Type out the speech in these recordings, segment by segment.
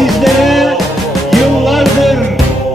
sizlere yıllardır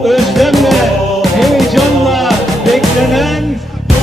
özlemle, heyecanla beklenen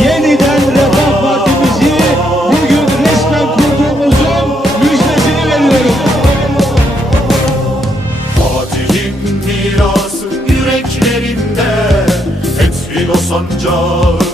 yeniden Refah bugün resmen kurduğumuzun müjdesini veriyorum. Fatih'in mirası yüreklerinde Fethrin o sancağı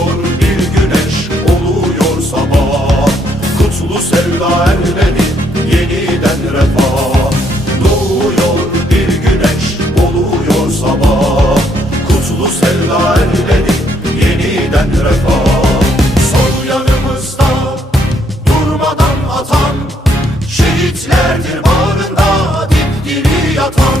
yatan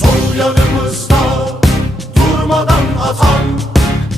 Sol yanımızda durmadan atan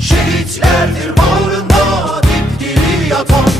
Şehitlerdir bağrında dipdiri yatan.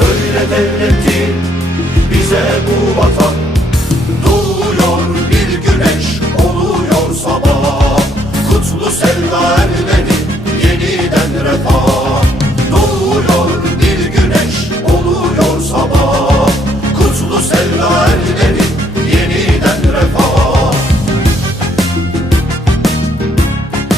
Öyle devletti bize bu vatan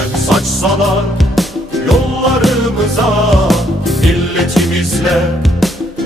Çöp saçsalar yollarımıza Milletimizle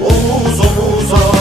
omuz omuza.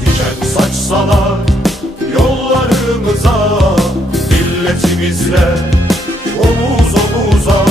Diken saçsalar yollarımıza Milletimizle omuz omuza.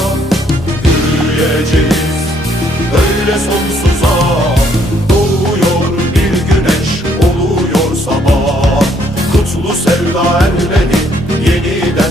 Yürüyeceğiz böyle sonsuza. Doğuyor bir güneş oluyor sabah. Kutlu sevda elleri yeniden